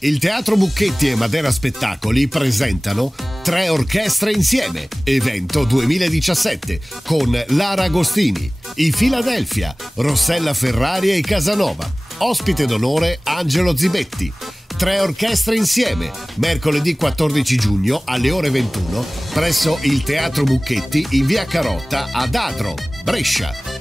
Il Teatro Bucchetti e Madera Spettacoli presentano Tre Orchestre Insieme, evento 2017, con Lara Agostini, i Philadelphia, Rossella Ferrari e Casanova. Ospite d'onore Angelo Zibetti. Tre orchestre insieme, mercoledì 14 giugno alle ore 21 presso il Teatro Bucchetti in via Carotta ad Adro, Brescia.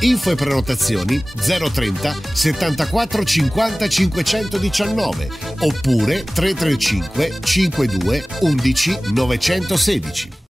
Info e prenotazioni 030 74 50 519 oppure 335 52 11 916.